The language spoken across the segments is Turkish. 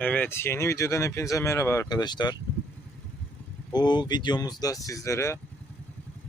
Evet, yeni videodan hepinize merhaba arkadaşlar. Bu videomuzda sizlere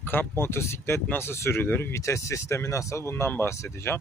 kap motosiklet nasıl sürülür, vites sistemi nasıl bundan bahsedeceğim.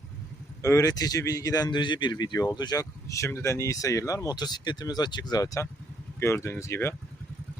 Öğretici, bilgilendirici bir video olacak. Şimdiden iyi seyirler. Motosikletimiz açık zaten gördüğünüz gibi.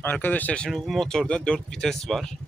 Arkadaşlar şimdi bu motorda 4 vites var.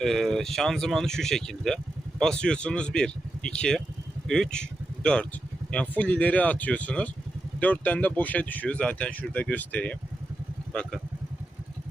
Ee, şanzımanı şu şekilde. Basıyorsunuz 1, 2, 3, 4. Yani full ileri atıyorsunuz. 4'ten de boşa düşüyor. Zaten şurada göstereyim. Bakın.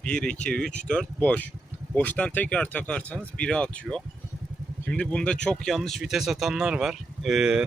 1, 2, 3, 4 boş. Boştan tekrar takarsanız 1'e atıyor. Şimdi bunda çok yanlış vites atanlar var. Ee,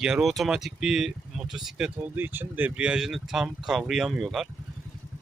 yarı otomatik bir motosiklet olduğu için debriyajını tam kavrayamıyorlar.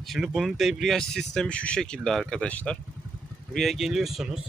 Şimdi bunun debriyaj sistemi şu şekilde arkadaşlar. Buraya geliyorsunuz.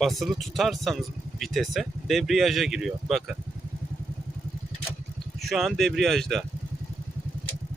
Basılı tutarsanız vitese debriyaja giriyor. Bakın. Şu an debriyajda.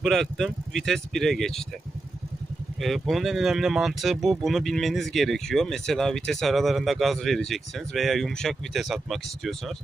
Bıraktım. Vites 1'e geçti. Ee, bunun en önemli mantığı bu. Bunu bilmeniz gerekiyor. Mesela vites aralarında gaz vereceksiniz veya yumuşak vites atmak istiyorsunuz.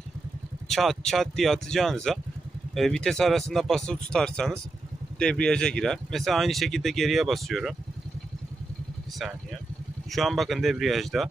Çat çat diye atacağınıza e, vites arasında basılı tutarsanız debriyaja girer. Mesela aynı şekilde geriye basıyorum. Bir saniye. Şu an bakın debriyajda.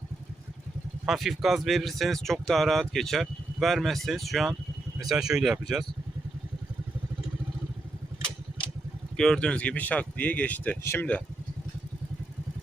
Hafif gaz verirseniz çok daha rahat geçer. Vermezseniz şu an mesela şöyle yapacağız. Gördüğünüz gibi şak diye geçti. Şimdi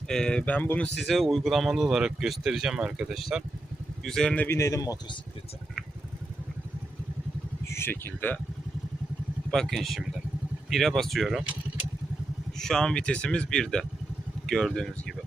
e, ben bunu size uygulamalı olarak göstereceğim arkadaşlar. Üzerine binelim motosikleti. Şu şekilde. Bakın şimdi. 1'e basıyorum. Şu an vitesimiz 1'de. Gördüğünüz gibi.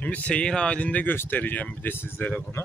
Şimdi seyir halinde göstereceğim bir de sizlere bunu.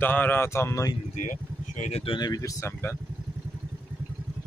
Daha rahat anlayın diye. Şöyle dönebilirsem ben.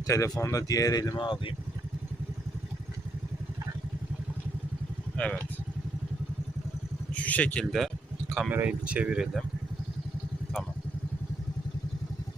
Telefonda diğer elime alayım. Evet. Şu şekilde kamerayı bir çevirelim. Tamam.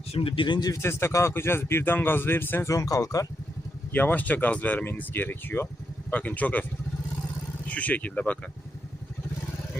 Şimdi birinci viteste kalkacağız. Birden gaz verirseniz ön kalkar. Yavaşça gaz vermeniz gerekiyor. Bakın çok hafif. Şu şekilde bakın.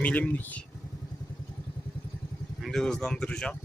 Milimlik. Şimdi hızlandıracağım.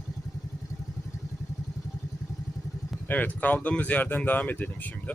Evet kaldığımız yerden devam edelim şimdi.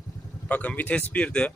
Bakın vites 1'de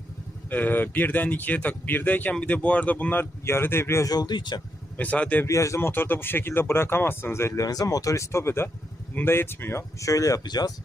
e, birden 2'ye tak. Birdeyken bir de bu arada bunlar yarı debriyaj olduğu için mesela debriyajlı motorda bu şekilde bırakamazsınız ellerinizi. Motor stop eder. Bunda yetmiyor. Şöyle yapacağız.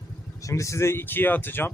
Şimdi size 2'ye atacağım.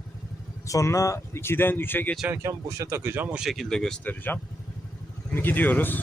Sonra 2'den 3'e geçerken boşa takacağım. O şekilde göstereceğim. Şimdi gidiyoruz.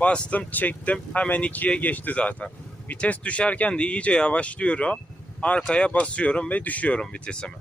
Bastım, çektim. Hemen 2'ye geçti zaten. Vites düşerken de iyice yavaşlıyorum. Arkaya basıyorum ve düşüyorum vitesimi.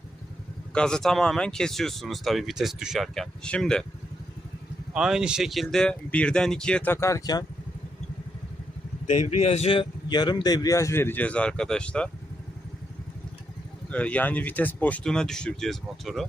Gazı tamamen kesiyorsunuz tabii vites düşerken. Şimdi aynı şekilde birden ikiye takarken debriyajı yarım debriyaj vereceğiz arkadaşlar. Ee, Yani vites boşluğuna düşüreceğiz motoru.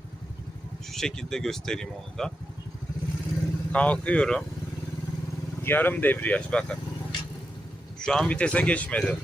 Şu şekilde göstereyim onu da. Kalkıyorum. Yarım debriyaj bakın. Şu an vitese geçmedi.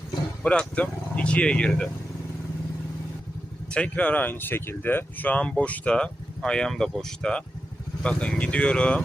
Bıraktım. 2'ye girdi. Tekrar aynı şekilde. Şu an boşta. Ayağım da boşta. Bakın gidiyorum.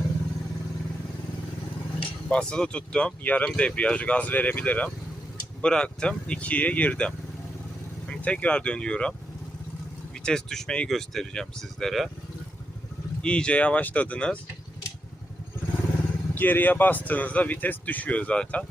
Basılı tuttum. Yarım debriyaj gaz verebilirim. Bıraktım. 2'ye girdim. Şimdi tekrar dönüyorum. Vites düşmeyi göstereceğim sizlere. İyice yavaşladınız. Geriye bastığınızda vites düşüyor zaten.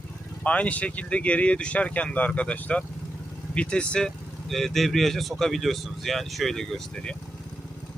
Aynı şekilde geriye düşerken de arkadaşlar vitesi e, debriyaja sokabiliyorsunuz. Yani şöyle göstereyim.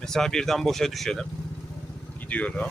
Mesela birden boşa düşelim. Gidiyorum.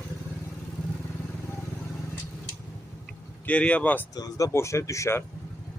Geriye bastığınızda boşa düşer.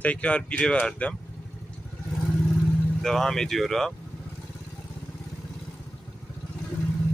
Tekrar biri verdim. Devam ediyorum.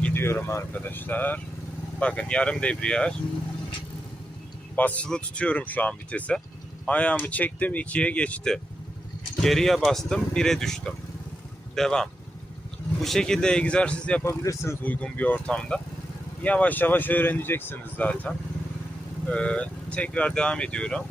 Gidiyorum arkadaşlar. Bakın yarım debriyaj. Basılı tutuyorum şu an vitese. Ayağımı çektim 2'ye geçti. Geriye bastım 1'e düştüm. Devam. Bu şekilde egzersiz yapabilirsiniz uygun bir ortamda. Yavaş yavaş öğreneceksiniz zaten. Ee, tekrar devam ediyorum.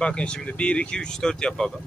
Bakın şimdi 1, 2, 3, 4 yapalım.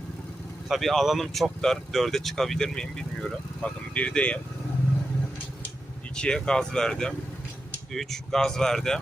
Tabi alanım çok dar. 4'e çıkabilir miyim bilmiyorum. Bakın 1'deyim. 2'ye gaz verdim. 3 gaz verdim.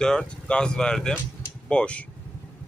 4 gaz verdim. Boş.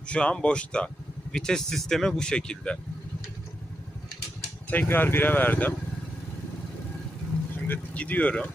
Şu an boşta. Vites sistemi bu şekilde. Tekrar 1'e verdim. Şimdi gidiyorum.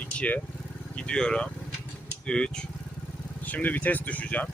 2 gidiyorum. 3 Şimdi vites düşeceğim.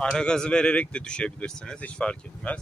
Ara gazı vererek de düşebilirsiniz. Hiç fark etmez.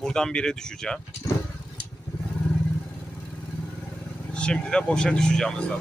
Buradan 1'e düşeceğim. Şimdi de boşa düşeceğim hızla.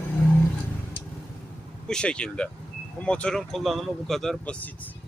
Bu şekilde. Bu motorun kullanımı bu kadar basit.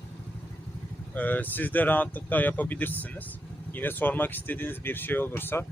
Ee, siz de rahatlıkla yapabilirsiniz. Yine sormak istediğiniz bir şey olursa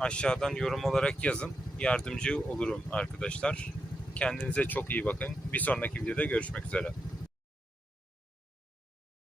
aşağıdan yorum olarak yazın. Yardımcı olurum arkadaşlar. Kendinize çok iyi bakın. Bir sonraki videoda görüşmek üzere.